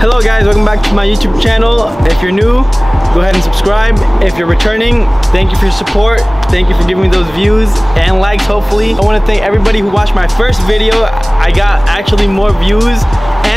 Hello guys, welcome back to my YouTube channel. If you're new, go ahead and subscribe. If you're returning, thank you for your support. Thank you for giving me those views and likes hopefully. I want to thank everybody who watched my first video. I got actually more views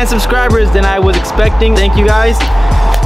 and subscribers than I was expecting. Thank you guys.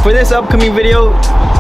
For this upcoming video,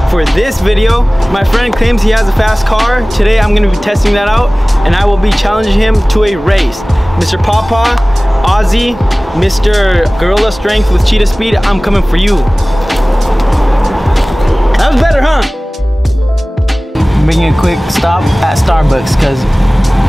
for this video, my friend claims he has a fast car. Today I'm gonna be testing that out and I will be challenging him to a race. Mr. Pawpaw, Ozzy, Mr. Gorilla Strength with Cheetah Speed, I'm coming for you. That was better, huh? Making a quick stop at Starbucks because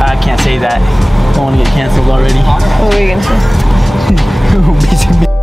I can't say that. I don't want to get canceled already. What were you gonna say?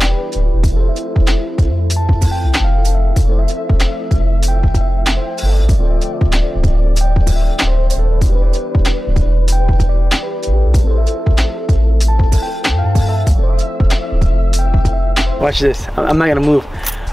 Watch this. I'm not gonna move.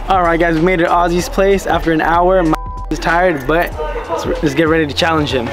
All right, guys, we made it to Ozzy's place after an hour. My is tired, but let's, let's get ready to challenge him.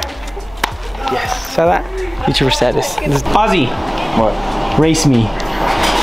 Yes, saw that? YouTuber status. This is Ozzy, What? race me.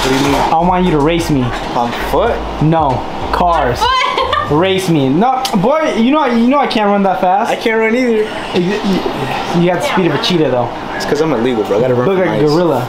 What do you mean? I want you to race me. On foot? No, cars. Race me. No, boy, you know you know I can't run that fast. I can't run either. You, you- you got the speed of a cheetah though. It's because I'm illegal, bro. I gotta run Look like a gorilla.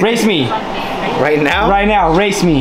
Race me Right now? right now. Race me.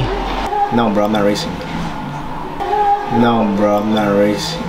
No, bro, I'm not racing. No, bro, I'm not racing.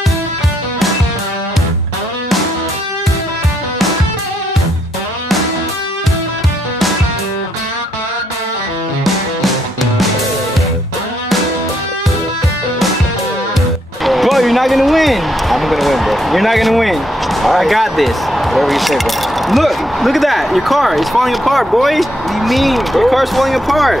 Bro, you're not gonna win. I'm gonna win, bro. You're not gonna win. All right. I got this. Whatever you say, bro. Look, look at that. Your car is falling apart, boy. What do you mean, Your car's falling apart.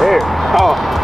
Here. Oh.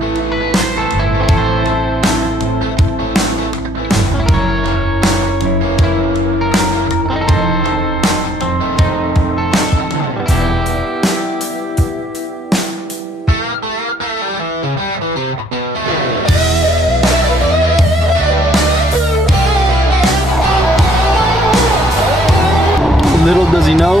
Does he know,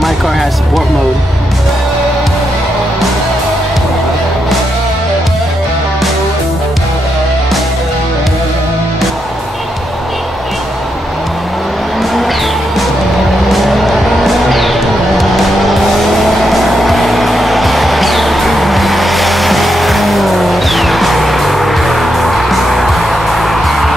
my car has sport mode.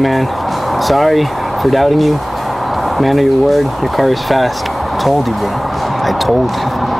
Man, sorry for doubting you. Man of your word, your car is fast. I Told you, bro. I told you.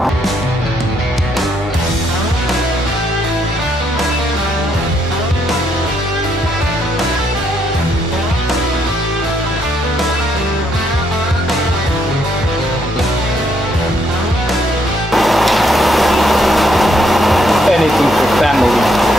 Anything for family.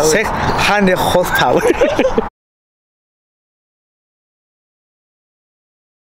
600 horsepower.